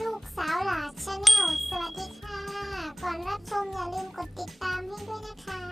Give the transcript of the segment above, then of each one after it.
ลูกสาวหลาชาแนลสวัสดีค่ะ ก่อนรับชมอย่าลืมกดติดตามให้ด้วยนะคะ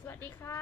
สวัสดีค่ะ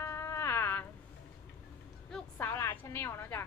ลูกสาวหลาชาแนลเนาะจ้ะ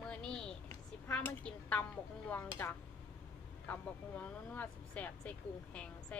มือนี่สิพามากินตำบกงวงจ้ะตำบกงวงนัวๆแสบใส่กุ้งแห้งใส่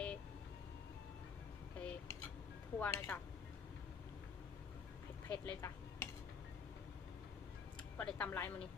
ใส่ทั่วนะจ้ะเผ็ดๆเลยจ้ะก็ได้ตำไรมือนี้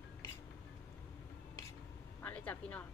มาเลยจ้ะพี่น้อง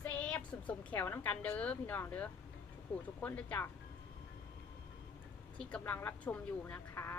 แซ่บๆสุ่มแขวน้ำกันเด้อพี่น้องเด้อทุกผู้ทุกคนเด้อจ้ะที่กำลังรับชมอยู่นะคะ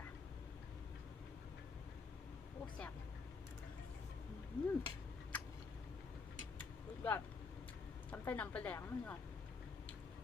จ้ะโอ้แซ่บอืมยอดทำใส่น้ำปลาแดงมันเนาะ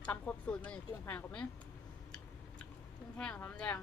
ตำครบสูตรมันอยู่กุ้งแห้งกับไหมกุ้งแห้งหอมแดง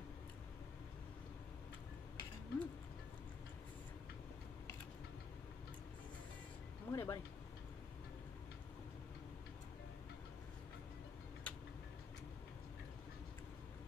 อื มมือไหนบ้านี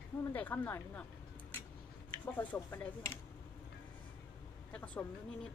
่มือมันได้คำหน่อยพี่น้องบ่ค่อยสมปานใดพี่น้องแต่ก็สมอยู่นิด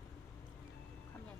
ๆคำใหญ่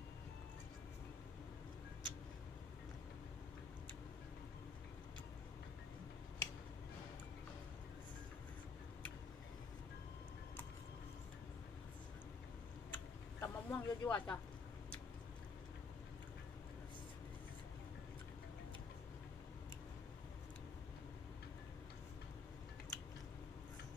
กับมะม่วงยั่วๆจ้ะ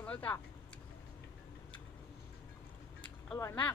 แบบนี้จ้ะอร่อยมาก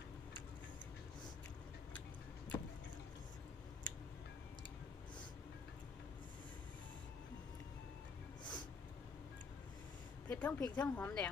เผ็ดทั้งพริกทั้งหอมแดง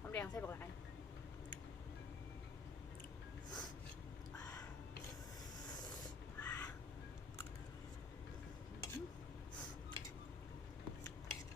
หอมแดงใส่บักหลาย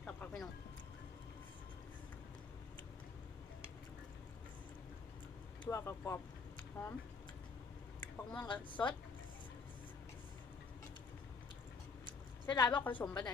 ตับผักไปหน่อย ทั่วกรอบหอมผักม่วงกับสดเสียดายว่าผสมไปไหน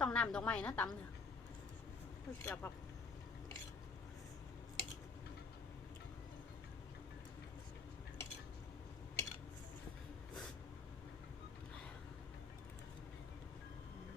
ต้องน้ำดอกไม้นะตำเนี่ยเฮ้ยเสียบกับ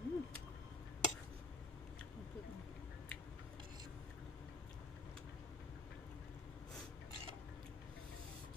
อืม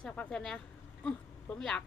เสียบครับเสียบเนี่ยอื้อผมอยาก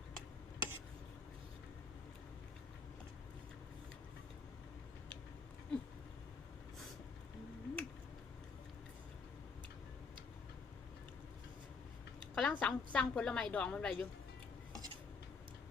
กำลังสั่งสั่งผลไม้ดองมันไว้อยู่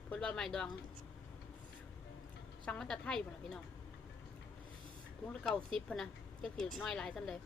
ผลไม้ดองสั่งมาจากไทยพุ่นน่ะพี่น้องถุงละเก้าสิบพุ่นนะจะสิน้อยหลายจำเลย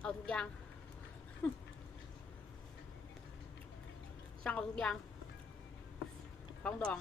เอาทุกอย่าง สั่งเอาทุกอย่าง ของดอง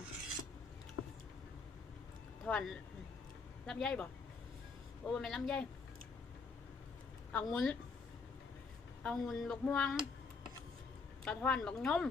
ถอนลำไยบ่โอ้มันเป็นลำไยเอางุนเอางุนบกม่วงกระท่อนบกยม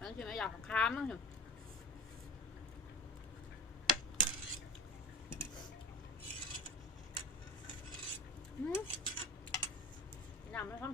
นั่นใช่ไหมอยากค้ามั้งสิอืมน้ำเลยครับ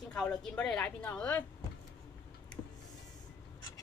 กินเขาวแล้วกินบ่ได้หลายพี่น้องเอ้ย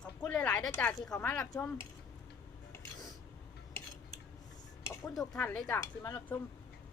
ขอบคุณหลายๆด้วยจ้าที่เขามารับชม ขอบคุณทุกท่านเลยจ้ะที่มารับชม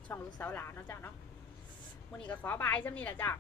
ช่องลูกสาวหลานเนาะจ้ะเนาะวันนี้ก็ขอบายซ้ำนี่แหละจ้ะ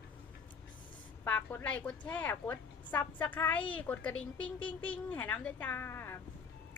ฝากกดไลค์กดแชร์กดซับสไครต์กดกระดิ่งติ้งติ้งติ้งให้น้ำด้วยจ้า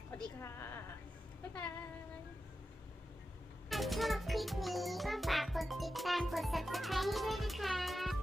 สวัสดีค่ะ บ๊ายบายถ้าชอบคลิปนี้ก็ฝากกดติดตามกด subscribe ให้ด้วยนะคะ